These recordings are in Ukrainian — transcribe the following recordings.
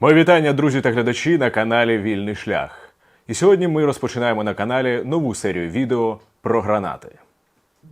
Мої вітання, друзі та глядачі на каналі Вільний Шлях. І сьогодні ми розпочинаємо на каналі нову серію відео про гранати.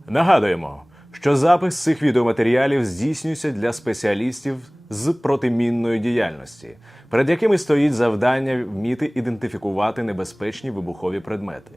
Нагадуємо, що запис цих відеоматеріалів здійснюється для спеціалістів з протимінної діяльності, перед якими стоїть завдання вміти ідентифікувати небезпечні вибухові предмети.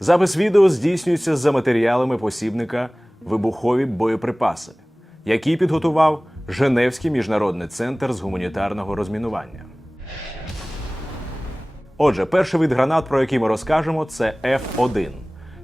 Запис відео здійснюється за матеріалами посібника Вибухові боєприпаси, який підготував Женевський міжнародний центр з гуманітарного розмінування. Отже, перший вид гранат, про який ми розкажемо, це F1.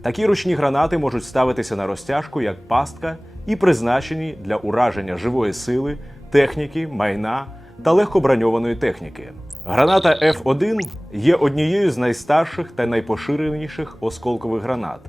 Такі ручні гранати можуть ставитися на розтяжку як пастка і призначені для ураження живої сили, техніки, майна та легкоброньованої техніки. Граната F1 є однією з найстарших та найпоширеніших осколкових гранат.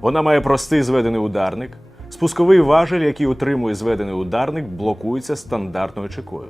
Вона має простий зведений ударник. Спусковий важель, який утримує зведений ударник, блокується стандартною чекою.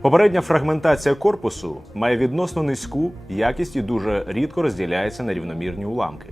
Попередня фрагментація корпусу має відносно низьку якість і дуже рідко розділяється на рівномірні уламки.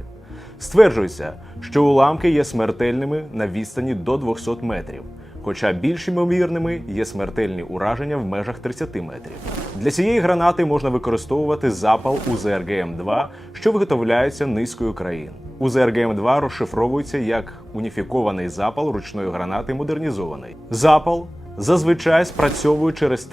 Стверджується, що уламки є смертельними на відстані до 200 метрів, хоча більш ймовірними є смертельні ураження в межах 30 метрів. Для цієї гранати можна використовувати запал УЗРГМ-2, що виготовляється низкою країн. УЗРГМ-2 розшифровується як уніфікований запал ручної гранати модернізований. Запал зазвичай спрацьовує через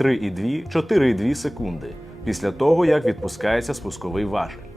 3,2-4,2 секунди після того, як відпускається спусковий важель.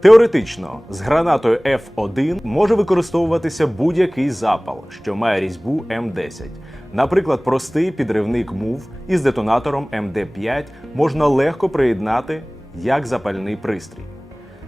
Теоретично, з гранатою F1 може використовуватися будь-який запал, що має різьбу М10. Наприклад, простий підривник МУВ із детонатором МД5 можна легко приєднати як запальний пристрій.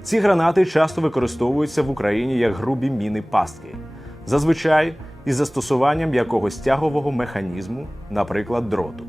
Ці гранати часто використовуються в Україні як грубі міни пастки, зазвичай із застосуванням якогось тягового механізму, наприклад, дроту.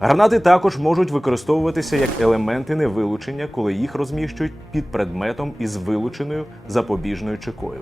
Гранати також можуть використовуватися як елементи невилучення, коли їх розміщують під предметом із вилученою запобіжною чекою,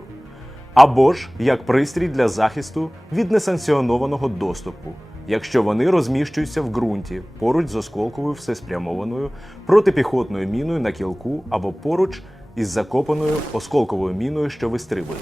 або ж як пристрій для захисту від несанкціонованого доступу, якщо вони розміщуються в ґрунті поруч з осколковою всеспрямованою протипіхотною міною на кілку або поруч із закопаною осколковою міною, що вистрибує.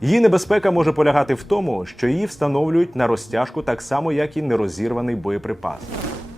Її небезпека може полягати в тому, що її встановлюють на розтяжку так само, як і нерозірваний боєприпас.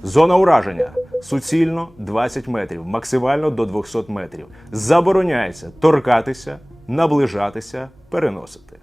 Зона ураження суцільно 20 метрів, максимально до 200 метрів. Забороняється торкатися, наближатися, переносити.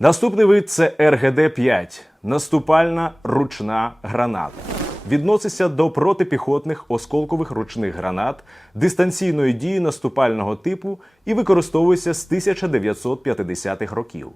Наступний вид це РГД-5 наступальна ручна граната. Відноситься до протипіхотних осколкових ручних гранат дистанційної дії наступального типу і використовується з 1950-х років.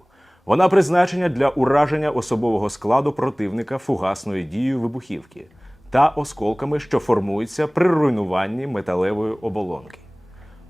Вона призначена для ураження особового складу противника фугасною дією вибухівки та осколками, що формуються при руйнуванні металевої оболонки.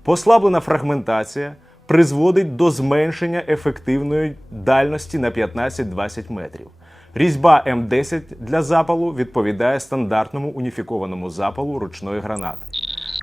Послаблена фрагментація призводить до зменшення ефективної дальності на 15-20 метрів. Різьба М10 для запалу відповідає стандартному уніфікованому запалу ручної гранати.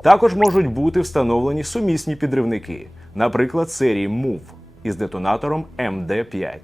Також можуть бути встановлені сумісні підривники, наприклад, серії MOV із детонатором МД5.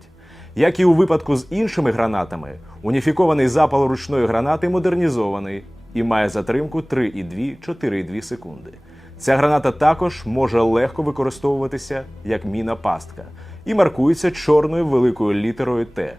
Як і у випадку з іншими гранатами, уніфікований запал ручної гранати модернізований і має затримку 3,2-4,2 секунди. Ця граната також може легко використовуватися як міна пастка і маркується чорною великою літерою Т,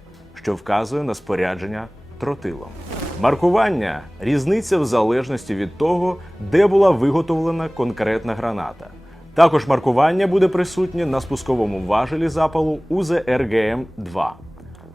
що вказує на спорядження тротилом. Маркування різниця в залежності від того, де була виготовлена конкретна граната. Також маркування буде присутнє на спусковому важелі запалу УЗРГМ-2.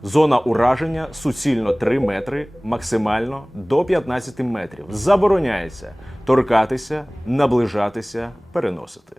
Зона ураження суцільно 3 метри, максимально до 15 метрів. Забороняється торкатися, наближатися, переносити.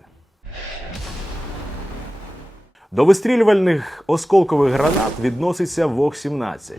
До вистрілювальних осколкових гранат відноситься ВОГ-17.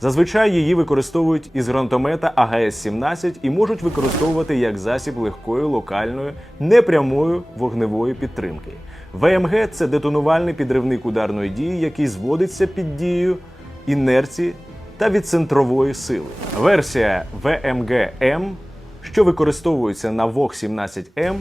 Зазвичай її використовують із гранатомета АГС-17 і можуть використовувати як засіб легкої локальної непрямої вогневої підтримки. ВМГ це детонувальний підривник ударної дії, який зводиться під дією інерції та від центрової сили. Версія ВМГ-М, що використовується на ВОГ-17М,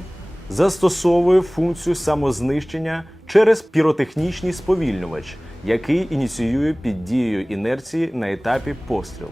застосовує функцію самознищення через піротехнічний сповільнювач, який ініціює під дією інерції на етапі пострілу.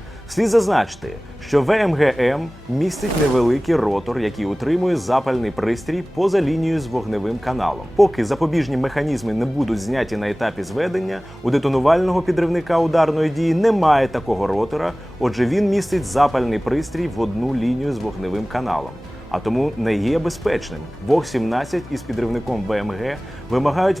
Слід зазначити, що ВМГМ містить невеликий ротор, який утримує запальний пристрій поза лінією з вогневим каналом. Поки запобіжні механізми не будуть зняті на етапі зведення, у детонувального підривника ударної дії немає такого ротора, отже, він містить запальний пристрій в одну лінію з вогневим каналом. А тому не є безпечним. Вог 17 із підривником ВМГ вимагають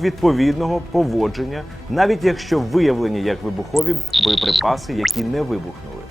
відповідного поводження, навіть якщо виявлені як вибухові боєприпаси, які не вибухнули.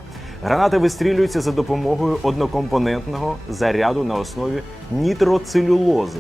Гранати вистрілюються за допомогою однокомпонентного заряду на основі нітроцелюлози,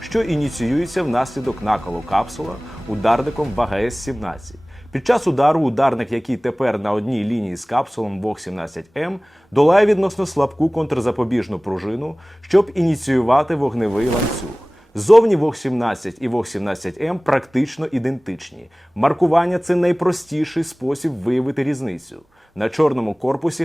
що ініціюється внаслідок наколу капсула ударником ВГС-17. Під час удару ударник, який тепер на одній лінії з капсулом ВОГ-17М, долає відносно слабку контрзапобіжну пружину, щоб ініціювати вогневий ланцюг. Зовні ВОГ-17 і ВОГ-17М практично ідентичні. Маркування це найпростіший спосіб виявити різницю. На чорному корпусі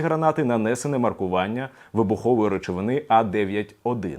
гранати нанесене маркування вибухової речовини А91.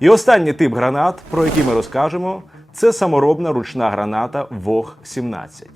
І останній тип гранат, про який ми розкажемо, це саморобна ручна граната ВОГ-17.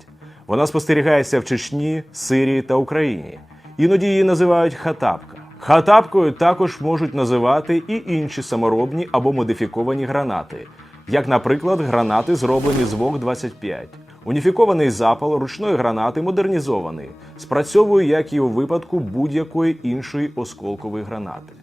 Вона спостерігається в Чечні, Сирії та Україні. Іноді її називають хатапка. Хатапкою також можуть називати і інші саморобні або модифіковані гранати, як, наприклад, гранати, зроблені з ВОГ-25. Уніфікований запал ручної гранати модернізований, спрацьовує як і у випадку будь-якої іншої осколкової гранати.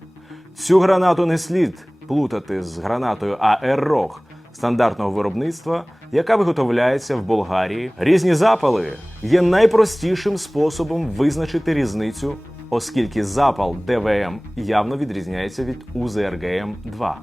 Цю гранату не слід плутати з гранатою АР Рог стандартного виробництва, яка виготовляється в Болгарії. Різні запали є найпростішим способом визначити різницю, оскільки запал ДВМ явно відрізняється від УЗРГМ 2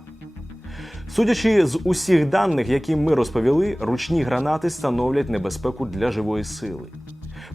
Судячи з усіх даних, які ми розповіли, ручні гранати становлять небезпеку для живої сили.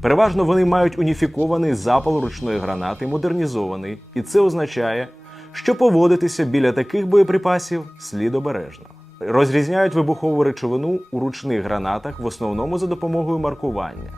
Переважно вони мають уніфікований запал ручної гранати, модернізований, і це означає, що поводитися біля таких боєприпасів слід обережно. Розрізняють вибухову речовину у ручних гранатах в основному за допомогою маркування.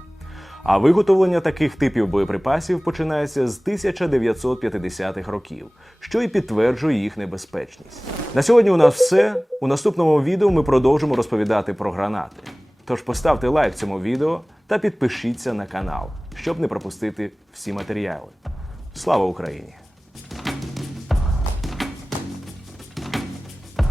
А виготовлення таких типів боєприпасів починається з 1950-х років, що і підтверджує їх небезпечність. На сьогодні у нас все. У наступному відео ми продовжимо розповідати про гранати. Тож поставте лайк цьому відео та підпишіться на канал, щоб не пропустити всі матеріали. Слава Україні!